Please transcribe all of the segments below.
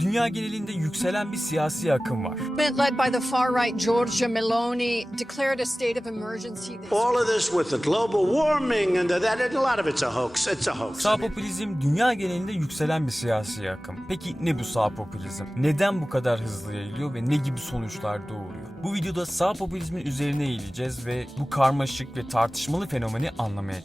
Dünya genelinde yükselen bir siyasi akım var. Led by the far right Giorgia Meloni declared a state of emergency. All of this with the global warming and that, a lot of it's a hoax. It's a hoax. Sağ popülizm dünya genelinde yükselen bir siyasi akım. Peki ne bu sağ popülizm? Neden bu kadar hızlı yayılıyor ve ne gibi sonuçlar doğuruyor? Bu videoda sağ popülizmin üzerine eğileceğiz ve bu karmaşık ve tartışmalı fenomeni anlamaya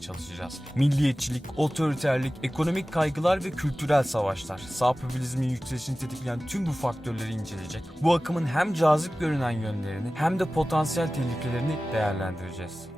çalışacağız. Milliyetçilik, otoriterlik, ekonomik kaygılar ve kültürel savaşlar. Sağ popülizmin yükselişini tetikleyen tüm bu faktörleri inceleyecek. Bu akımın hem cazip görünen yönlerini hem de potansiyel tehlikelerini değerlendireceğiz.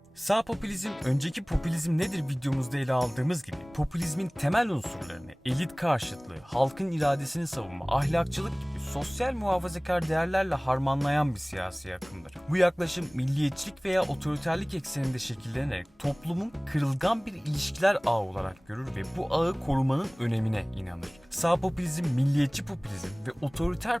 Sağ popülizm, önceki popülizm nedir videomuzda ele aldığımız gibi popülizmin temel unsurlarını, elit karşıtlığı, halkın iradesini savunma, ahlakçılık gibi sosyal muhafazakar değerlerle harmanlayan bir siyasi akımdır. Bu yaklaşım milliyetçilik veya otoriterlik ekseninde şekillenerek toplumun kırılgan bir ilişkiler ağı olarak görür ve bu ağı korumanın önemine inanır. Sağ popülizm, milliyetçi popülizm ve otoriter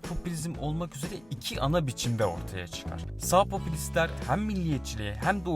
popülizm olmak üzere iki ana biçimde ortaya çıkar. Sağ popülistler hem milliyetçiliğe hem de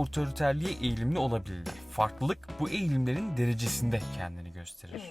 otoriterliğe eğilimli olabilirler. Farklılık bu eğilimlerin derecesinde kendini gösterir.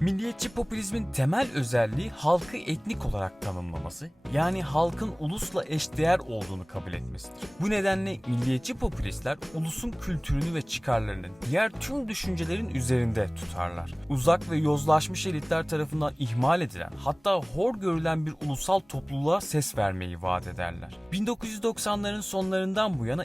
Milliyetçi popülizmin temel özelliği halkı etnik olarak tanımlaması, yani halkın ulusla eşdeğer olduğunu kabul etmesidir. Bu nedenle milliyetçi popülistler ulusun kültürünü ve çıkarlarını diğer tüm düşüncelerin üzerinde tutarlar. Uzak ve yozlaşmış elitler tarafından ihmal edilen, hatta hor görülen bir ulusal topluluğa ses vermeyi vaat ederler. 1990'ların sonlarından bu yana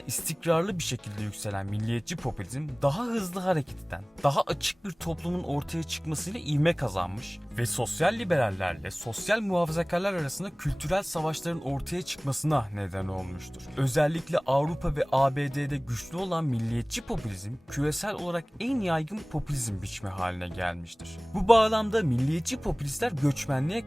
istikrarlı bir şekilde yükselen milliyetçi popülizm daha hızlı hareket eden, daha açık bir toplumun ortaya çıkmasıyla ivme kazanmış ve sosyal liberallerle sosyal muhafazakarlar arasında kültürel savaşların ortaya çıkmasına neden olmuştur. Özellikle Avrupa ve ABD'de güçlü olan milliyetçi popülizm küresel olarak en yaygın popülizm biçimi haline gelmiştir. Bu bağlamda milliyetçi popülistler göçmenliğe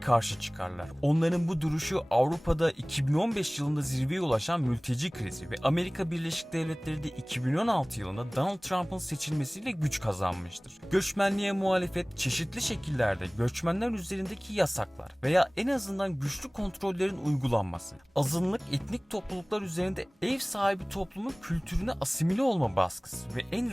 karşı çıkarlar. Onların bu duruşu Avrupa'da 2015 yılında zirveye ulaşan mülteci krizi ve Amerika Birleşik Devletleri de 2016 yılında Donald Trump'ın seçilmesiyle güç kazanmıştır. Göçmenliğe muhalefet çeşitli şekillerde göçmenler üzerindeki yasaklar veya en azından güçlü kontrollerin uygulanması, azınlık etnik topluluklar üzerinde ev sahibi toplumun kültürüne asimile olma baskısı ve en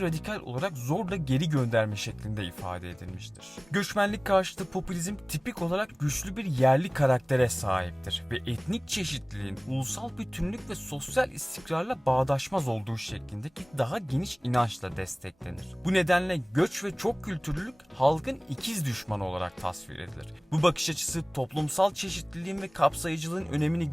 radikal olarak zorla geri gönderme şeklinde ifade edilmiştir. Göçmenlik karşıtı popülizm tipik olarak güçlü bir yerli karaktere sahiptir ve etnik çeşitliliğin ulusal bütünlük ve sosyal istikrarla bağdaşmaz olduğu şeklindeki daha geniş inançla desteklenir. Bu nedenle göç ve çok kültürlülük halkın ikiz düşmanı olarak tasvir edilir. Bu bakış açısı toplumsal çeşitliliğin ve kapsayıcılığın önemini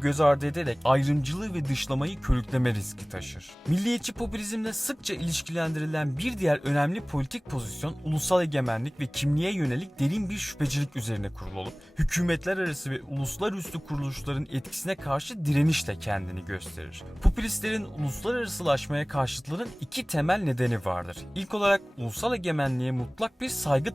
göz ardı ederek ayrımcılığı ve dışlamayı körükleme riski taşır. Milliyetçi popülizmle sıkça ilişkilendirilen bir diğer önemli politik pozisyon ulusal egemenlik ve kimliğe yönelik derin bir şüphecilik üzerine kurulu olup hükümetler arası ve uluslararası kuruluşların etkisine karşı direnişle kendini gösterir. Popülistlerin uluslararasılaşmaya karşıtlığının iki temel nedeni vardır. İlk olarak ulusal egemenliğe mutlak bir saygı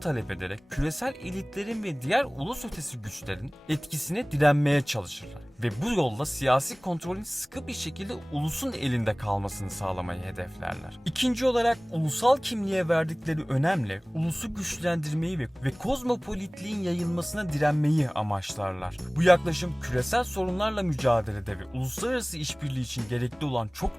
talep ederek küresel elitlerin ve diğer ulus ötesi güçlerin etkisine direnmeye çalışırlar ve bu yolla siyasi kontrolün sıkı bir şekilde ulusun elinde kalmasını sağlamayı hedeflerler. İkinci olarak ulusal kimliğe verdikleri önemle ulusu güçlendirmeyi ve, ve kozmopolitliğin yayılmasına direnmeyi amaçlarlar. Bu yaklaşım küresel sorunlarla mücadelede ve uluslararası işbirliği için gerekli olan çok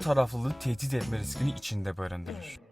taraflılığı tehdit etme riskini içinde barındırır.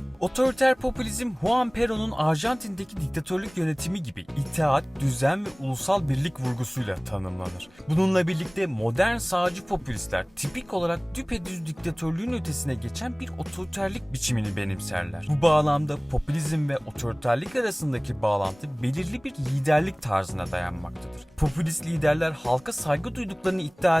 Otoriter popülizm Juan Perón'un Arjantin'deki diktatörlük yönetimi gibi itaat, düzen ve ulusal birlik vurgusuyla tanımlanır. Bununla birlikte modern sağcı popülistler tipik olarak düpedüz diktatörlüğün ötesine geçen bir otoriterlik biçimini benimserler. Bu bağlamda popülizm ve otoriterlik arasındaki bağlantı belirli bir liderlik tarzına dayanmaktadır. Popülist liderler halka saygı duyduklarını iddia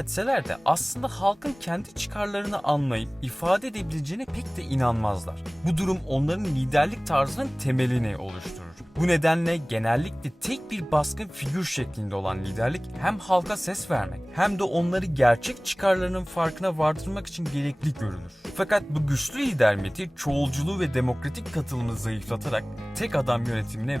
etseler de aslında halkın kendi çıkarlarını anlayıp ifade edebileceğine pek de inanmazlar. Bu durum onların liderlik tarzının temelini oluşturur. Bu nedenle genellikle tek bir baskın figür şeklinde olan liderlik hem halka ses vermek hem de onları gerçek çıkarlarının farkına vardırmak için gerekli görülür. Fakat bu güçlü lider meti çoğulculuğu ve demokratik katılımı zayıflatarak tek adam yönetimine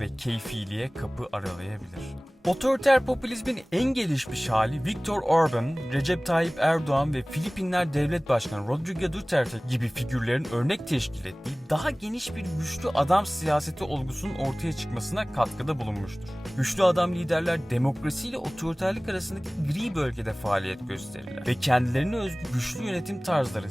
ve keyfiliğe kapı aralayabilir. Otoriter popülizmin en gelişmiş hali Viktor Orban, Recep Tayyip Erdoğan ve Filipinler Devlet Başkanı Rodrigo Duterte gibi figürlerin örnek teşkil ettiği daha geniş bir güçlü adam siyaseti olgusunun ortaya çıkmasına katkıda bulunmuştur. Güçlü adam liderler demokrasi ile otoriterlik arasındaki gri bölgede faaliyet gösterirler ve kendilerine özgü güçlü yönetim tarzları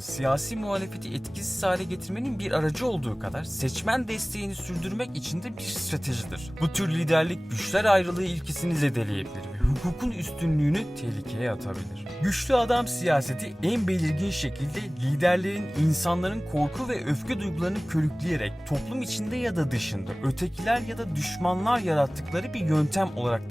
siyasi muhalefeti etkisiz hale getirmenin bir aracı olduğu kadar seçmen desteğini sürdürmek için de bir stratejidir. Bu tür liderlik güçler ayrılığı ilkesini zedeleyebilir hukukun üstünlüğünü tehlikeye atabilir. Güçlü adam siyaseti en belirgin şekilde liderlerin insanların korku ve öfke duygularını körükleyerek toplum içinde ya da dışında ötekiler ya da düşmanlar yarattıkları bir yöntem olarak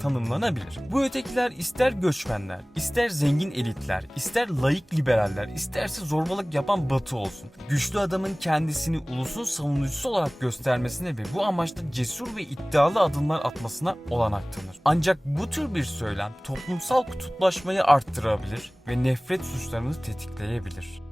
tanımlanabilir. Bu ötekiler ister göçmenler, ister zengin elitler, ister laik liberaller, isterse zorbalık yapan batı olsun. Güçlü adamın kendisini ulusun savunucusu olarak göstermesine ve bu amaçta cesur ve iddialı adımlar atmasına olanak tanır. Ancak bu tür bir söylem toplumsal kutuplaşmayı arttırabilir ve nefret suçlarını tetikleyebilir.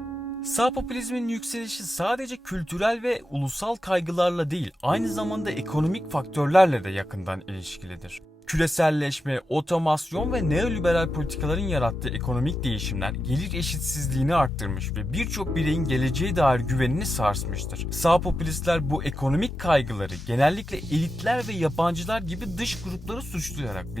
Sağ popülizmin yükselişi sadece kültürel ve ulusal kaygılarla değil, aynı zamanda ekonomik faktörlerle de yakından ilişkilidir. Küreselleşme, otomasyon ve neoliberal politikaların yarattığı ekonomik değişimler gelir eşitsizliğini arttırmış ve birçok bireyin geleceğe dair güvenini sarsmıştır. Sağ popülistler bu ekonomik kaygıları genellikle elitler ve yabancılar gibi dış grupları suçlayarak ve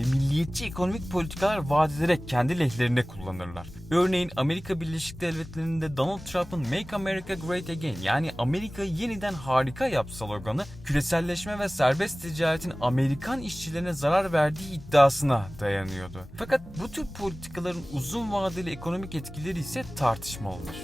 milliyetçi ekonomik politikalar vaat ederek kendi lehlerine kullanırlar. Örneğin Amerika Birleşik Devletleri'nde Donald Trump'ın Make America Great Again yani Amerika'yı yeniden harika yap sloganı küreselleşme ve serbest ticaretin Amerikan işçilerine zarar verdiği iddiasına dayanıyordu. Fakat bu tür politikaların uzun vadeli ekonomik etkileri ise tartışmalıdır.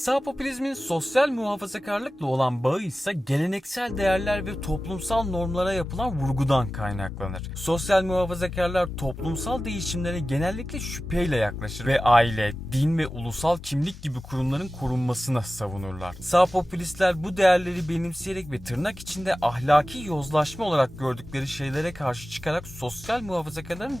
Sağ popülizmin sosyal muhafazakarlıkla olan bağı ise geleneksel değerler ve toplumsal normlara yapılan vurgudan kaynaklanır. Sosyal muhafazakarlar toplumsal değişimlere genellikle şüpheyle yaklaşır ve aile, din ve ulusal kimlik gibi kurumların korunmasını savunurlar. Sağ popülistler bu değerleri benimseyerek ve tırnak içinde ahlaki yozlaşma olarak gördükleri şeylere karşı çıkarak sosyal muhafazakarların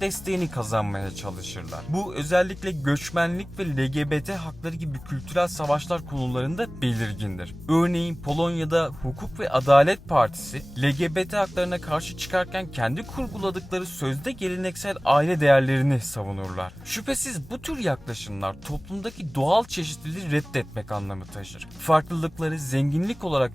desteğini kazanmaya çalışırlar. Bu özellikle göçmenlik ve LGBT hakları gibi kültürel savaşlar konularında belirgindir. Örneğin Polonya'da Hukuk ve Adalet Partisi LGBT haklarına karşı çıkarken kendi kurguladıkları sözde geleneksel aile değerlerini savunurlar. Şüphesiz bu tür yaklaşımlar toplumdaki doğal çeşitliliği reddetmek anlamı taşır. Farklılıkları zenginlik olarak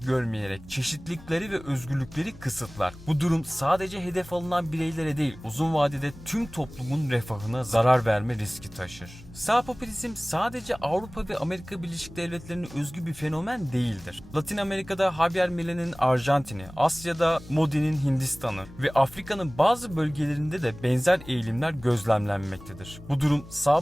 görmeyerek çeşitlilikleri ve özgürlükleri kısıtlar. Bu durum sadece hedef alınan bireylere değil uzun vadede tüm toplumun refahına zarar verme riski taşır. Sağ popülizm sadece Avrupa ve Amerika Birleşik Devletleri'ne özgü bir fenomen değildir. Latin Amerika'da Javier Milei'nin Arjantin'i, Asya'da Modi'nin Hindistan'ı ve Afrika'nın bazı bölgelerinde de benzer eğilimler gözlemlenmektedir. Bu durum sağ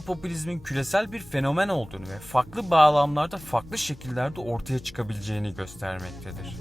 popülizmin küresel bir fenomen olduğunu ve farklı bağlamlarda farklı şekillerde ortaya çıkabileceğini göstermektedir.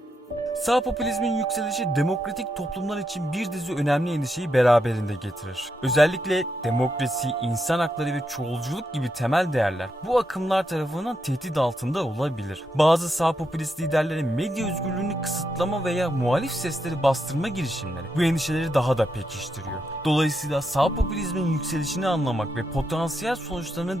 Sağ popülizmin yükselişi demokratik toplumlar için bir dizi önemli endişeyi beraberinde getirir. Özellikle demokrasi, insan hakları ve çoğulculuk gibi temel değerler bu akımlar tarafından tehdit altında olabilir. Bazı sağ popülist liderlerin medya özgürlüğünü kısıtlama veya muhalif sesleri bastırma girişimleri bu endişeleri daha da pekiştiriyor. Dolayısıyla sağ popülizmin yükselişini anlamak ve potansiyel sonuçlarını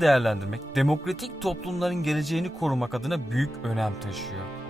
değerlendirmek demokratik toplumların geleceğini korumak adına büyük önem taşıyor.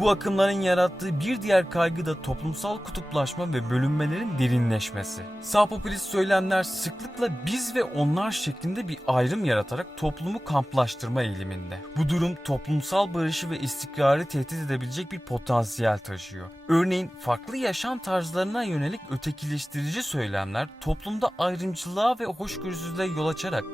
Bu akımların yarattığı bir diğer kaygı da toplumsal kutuplaşma ve bölünmelerin derinleşmesi. Sağ popülist söylemler sıklıkla biz ve onlar şeklinde bir ayrım yaratarak toplumu kamplaştırma eğiliminde. Bu durum toplumsal barışı ve istikrarı tehdit edebilecek bir potansiyel taşıyor. Örneğin farklı yaşam tarzlarına yönelik ötekileştirici söylemler toplumda ayrımcılığa ve hoşgörüsüzlüğe yol açarak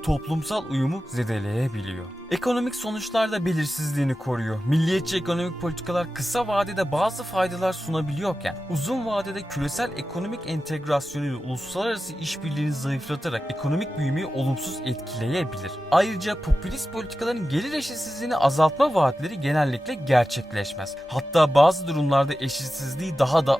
toplumsal uyumu zedeleyebiliyor. Ekonomik sonuçlar da belirsizliğini koruyor. Milliyetçi ekonomik politikalar kısa vadede bazı faydalar sunabiliyorken uzun vadede küresel ekonomik entegrasyonu ve uluslararası işbirliğini zayıflatarak ekonomik büyümeyi olumsuz etkileyebilir. Ayrıca popülist politikaların gelir eşitsizliğini azaltma vaatleri genellikle gerçekleşmez. Hatta bazı durumlarda eşitsizliği daha da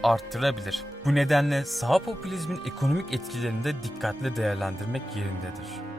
arttırabilir. Bu nedenle sağ popülizmin ekonomik etkilerini de dikkatle değerlendirmek yerindedir.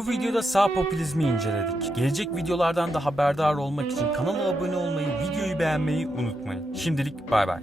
Bu videoda sağ popülizmi inceledik. Gelecek videolardan da haberdar olmak için kanala abone olmayı, videoyu beğenmeyi unutmayın. Şimdilik bay bay.